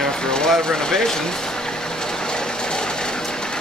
after a lot of renovations,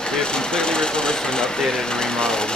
we have completely refurbished and updated and remodeled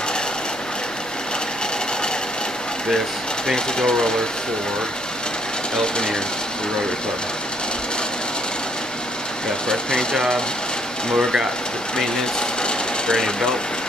this fancy dough roller for Elephant Ear, the Rotary Club. Got a fresh paint job, motor got maintenance, brand new belt.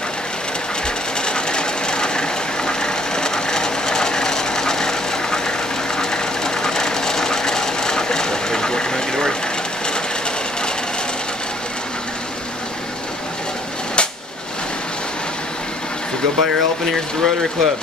So go buy your elephant ears at the Rotary Club.